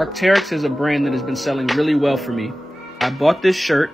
Arc'teryx is a brand that has been selling really well for me. I bought this shirt,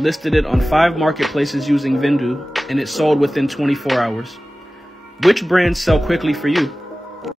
listed it on five marketplaces using Vendoo, and it sold within 24 hours. Which brands sell quickly for you?